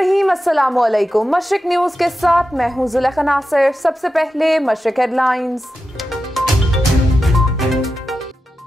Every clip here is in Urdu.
الرحیم السلام علیکم۔ مشرق نیوز کے ساتھ میں ہوں زلیخ ناصر سب سے پہلے مشرق ہیڈ لائنز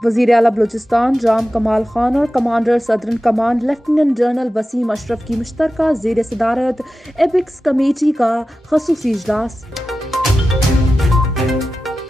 وزیر اعلیٰ بلوچستان، جام کمال خان اور کمانڈر صدرن کمان لیفٹیننٹ جنرل وسیم اشرف کی مشترکہ زیر صدارت ایپکس کمیٹی کا خصوصی اجلاس۔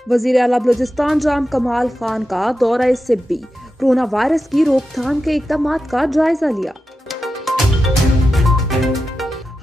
وزیر اعلیٰ بلوچستان، جام کمال خان کا دورہ سبی کرونا وائرس کی روک تھام کے اقدامات کا جائزہ لیا۔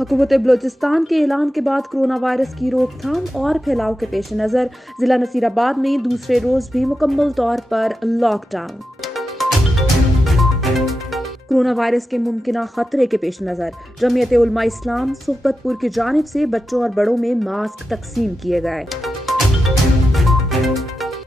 حکومت بلوچستان کے اعلان کے بعد کرونا وائرس کی روک تھام اور پھیلاؤ کے پیش نظر۔ ضلع نصیر آباد میں دوسرے روز بھی مکمل طور پر لاک ڈاؤن کرونا وائرس کے ممکنہ خطرے کے پیش نظر۔ جمعیت علماء اسلام صحبت پور کی جانب سے بچوں اور بڑوں میں ماسک تقسیم کیے گئے۔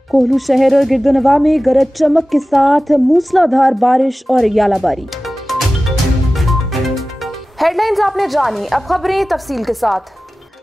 کوہلو شہر اور گردنوا میں گرج چمک کے ساتھ موسلا دھار بارش اور یالہ باری۔ ہیڈ لائنز آپ نے جانی اب خبریں تفصیل کے ساتھ۔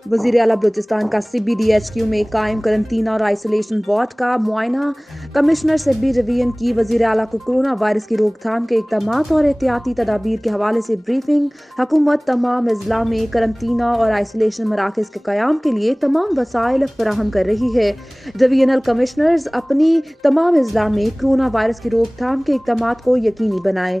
وزیر اعلیٰ بلوچستان کا C B D H Q میں قائم کرنٹینہ اور آئسولیشن وارڈ کا معائنہ۔ کمشنر سبی روین کی۔ وزیر اعلیٰ کو کرونا وائرس کی روک تھام کے اقدامات اور احتیاطی تدابیر کے حوالے سے بریفنگ۔ حکومت تمام اضلاع میں کرنٹینہ اور آئسولیشن مراکز کے قیام کے لیے تمام وسائل فراہم کر رہی ہے۔ ڈویژنل کمشنرز اپنی تمام اضلاع میں کرونا وائرس کی روک تھام کے اقدامات کو یقینی بنائیں۔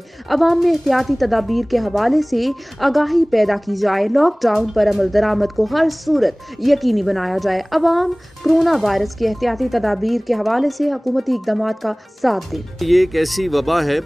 عوام میں احتیاطی تدابیر کے حوالے سے آگاہی پیدا کی جائے۔ لاک ڈاؤن پر عمل درآمد کو ہر صورت یقینی بنایا جائے۔ عوام کرونا وائرس کے احتیاطی تدابیر کے حوالے سے حکومتی اقدامات کا ساتھ دیں یہ ایک ایسی وبا ہے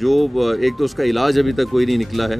جو ایک تو اس کا علاج ابھی تک کوئی نہیں نکلا ہے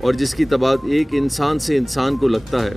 اور جس کی تباد ایک انسان سے انسان کو لگتا ہے۔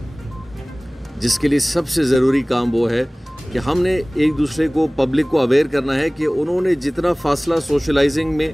جس کے لیے سب سے ضروری کام وہ ہے کہ ہم نے ایک دوسرے کو پبلک کو اویئر کرنا ہے کہ انہوں نے جتنا فاصلہ سوشلائزنگ میں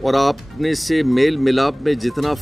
اور آپ نے سے میل ملاپ میں جتنا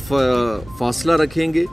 فاصلہ رکھیں گے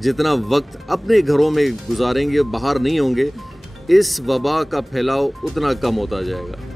جتنا وقت اپنے گھروں میں گزاریں گے، باہر نہیں ہوں گے، اس وبا کا پھیلاؤ اتنا کم ہوتا جائے گا۔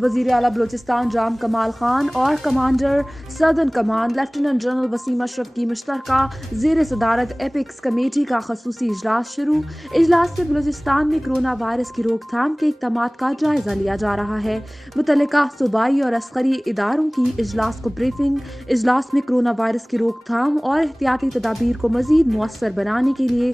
وزیر اعلیٰ بلوچستان جام کمال خان اور کمانڈر سدن کمان لیفٹیننٹ جنرل وسیم اشرف کی مشترکہ زیر صدارت ایپکس کمیٹی کا خصوصی اجلاس شروع۔ اجلاس سے بلوچستان میں کرونا وائرس کی روک تھام کے اقدامات کا جائزہ لیا جا رہا ہے۔ متعلقہ صوبائی اور عسکری اداروں کی اجلاس کو بریفنگ، اجلاس میں کرونا وائرس کی روک تھام اور احتیاطی تدابیر کو مزید مؤثر بنانے کے لیے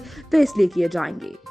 فیصلے کیے جائیں گے۔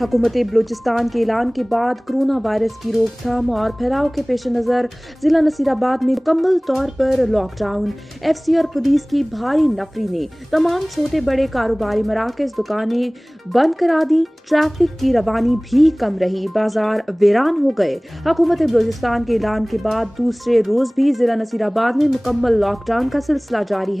حکومت بلوچستان کے اعلان کے بعد کرونا وائرس کی روک تھام اور پھیلاؤ کے پیش نظر ضلع نصیر آباد میں مکمل طور پر لاک ڈاؤن ایف سی اور پولیس کی بھاری نفری نے تمام چھوٹے بڑے کاروباری مراکز دکانیں بند کرا دی۔ ٹریفک کی روانی بھی کم رہی۔ بازار ویران ہو گئے۔ حکومت بلوچستان کے اعلان کے بعد دوسرے روز بھی ضلع نصیر آباد میں مکمل لاک ڈاؤن کا سلسلہ جاری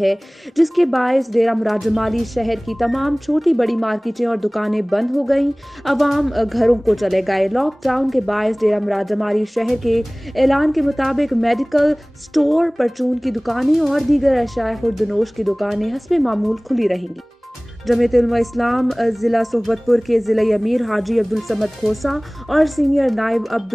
ہے، جس کے باعث ڈیرہ مراد جمالی شہر کی تمام چھوٹی بڑی مارکیٹیں اور دکانیں بند ہو گئیں۔ عوام، گھروں کو چلے گئے۔ لاک ڈاؤن کے باعث ڈیرہ مرادماری شہر کے اعلان کے مطابق میڈیکل سٹور، پرچون کی دکانیں اور دیگر اشیاء خوردنوش کی دکانیں حسب معمول کھلی رہیں گی۔ جمعیت علماء اسلام ضلع صحبت پور کے ضلع امیر حاجی عبدالسمد کھوسا اور سینئر نائب عبد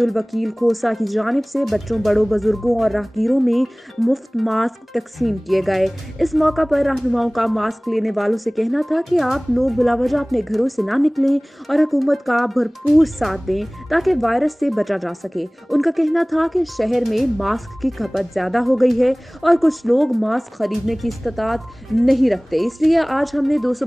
الوکیل کھوسا کی جانب سے بچوں، بڑوں، بزرگوں اور راہگیروں میں مفت ماسک تقسیم کیے گئے۔ اس موقع پر رہنماؤں کا ماسک لینے والوں سے کہنا تھا کہ آپ لوگ بلا وجہ اپنے گھروں سے نہ نکلیں اور حکومت کا بھرپور ساتھ دیں تاکہ وائرس سے بچا جا سکے۔ ان کا کہنا تھا کہ شہر میں ماسک کی کھپت زیادہ ہو گئی ہے اور کچھ لوگ ماسک خریدنے کی استطاعت نہیں رکھتے۔ اس لیے آج ہم نے دو سو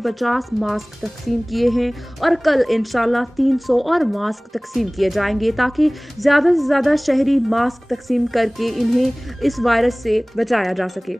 پچاس ماسک تقسیم کیے ہیں اور کل انشاءاللہ تین سو اور ماسک تقسیم کیے جائیں گے تاکہ زیادہ سے زیادہ شہری ماسک تقسیم کر کے انہیں اس وائرس سے بچایا جا سکے۔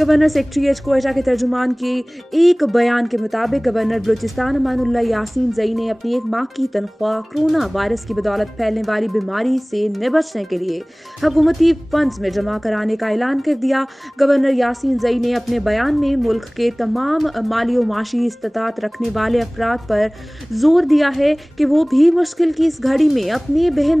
گورنر سیکٹریٹ کوئٹہ کے ترجمان کے ایک بیان کے مطابق گورنر بلوچستان امان اللہ یاسین زئی نے اپنی ایک ماہ کی تنخواہ کرونا وائرس کی بدولت پھیلنے والی بیماری سے نبچنے کے لیے حکومتی فنڈز میں جمع کرانے کا اعلان کر دیا۔ گورنر یاسین زئی نے اپنے بیان میں ملک کے تمام مالی و معاشی استطاعت رکھنے والے افراد پر زور دیا ہے کہ وہ بھی مشکل کی اس گھڑی میں اپنے بہن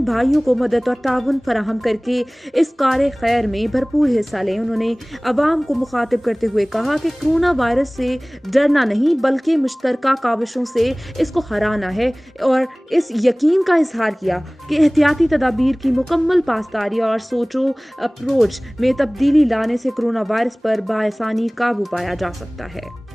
بھائیوں کو مدد اور تعاون فراہم کر کے اس کار خیر میں بھرپور حصہ لیں۔ انہوں نے عوام کو مخاطب کرتے ہوئے کہا کہ کرونا وائرس سے ڈرنا نہیں بلکہ مشترکہ کاوشوں سے اس کو ہرانا ہے اور اس یقین کا اظہار کیا کہ احتیاطی تدابیر کی مکمل پاسداری اور سوچو اپروچ میں تبدیلی لانے سے کرونا وائرس پر بآسانی قابو پایا جا سکتا ہے۔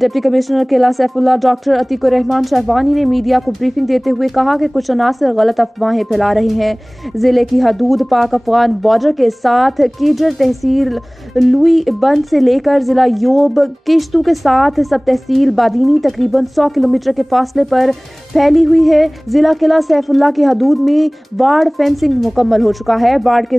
Deputy commissioner Killa Saifullah doctor Atiq ur Rehman Shahwani نے میڈیا کو بریفنگ دیتے ہوئے کہا کہ کچھ عناصر غلط افواہیں پھیلا رہے ہیں۔ ضلع کی حدود پاک افغان بارڈر کے ساتھ کیجر تحصیل لوئی بند سے لے کر ضلع یوب کشتو کے ساتھ سب تحصیل بادینی تقریباً سو کلومیٹر کے فاصلے پر پھیلی ہوئی ہے۔ ضلع قلعہ سیف اللہ کی حدود میں باڑ فینسنگ مکمل ہو چکا ہے۔ باڑ کے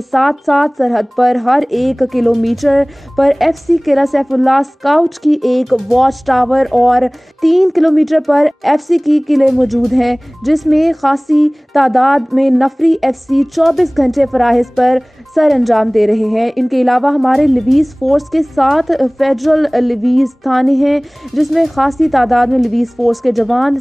ساتھ ساتھ سرحد پر ہر ایک کلومیٹر پر F C Killa Saifullah scout کی ایک واچ ٹاور اور تین کلومیٹر پر ایف سی کی قلعے موجود ہیں، جس میں خاصی تعداد میں نفری ایف سی چوبیس گھنٹے فراہز پر سر انجام دے رہے ہیں۔ ان کے علاوہ ہمارے لیویز فورس کے ساتھ فیڈرل لیویز تھانے ہیں، جس میں خاصی تعداد میں لیویز فورس کے جوان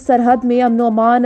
سرحد میں امن و امان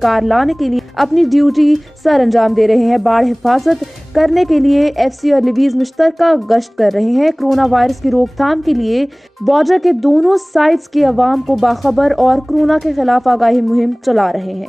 کار لانے کے لیے اپنی ڈیوٹی سر انجام دے رہے ہیں۔ باڑ حفاظت کرنے کے لیے ایف سی اور لبیز مشترکہ گشت کر رہے ہیں۔ کرونا وائرس کی روک تھام کے لیے بارڈر کے دونوں سائٹس کے عوام کو باخبر اور کرونا کے خلاف آگاہی مہم چلا رہے ہیں۔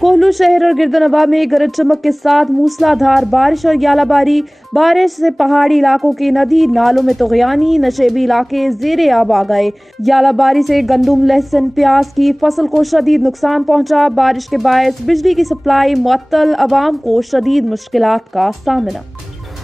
کوہلو شہر اور گردنبا میں گرج چمک کے ساتھ موسلا دھار بارش اور یالہ باری بارش سے پہاڑی علاقوں کی ندی، نالوں میں تغیانی، نشیبی علاقے زیر آب آ گئے۔ یالہ باری سے گندم، لہسن، پیاز کی فصل کو شدید نقصان پہنچا۔ بارش کے باعث بجلی کی سپلائی معطل۔ عوام کو شدید مشکلات کا سامنا۔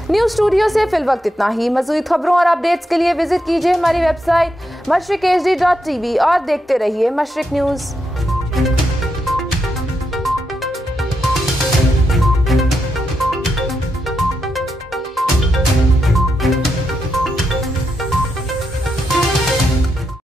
نیوز اسٹوڈیو سے فی الوقت اتنا ہی۔ مزید خبروں اور اپڈیٹس کے لیے وزٹ کیجیے ہماری website Mashriq H D dot T V اور دیکھتے رہیے مشرق نیوز۔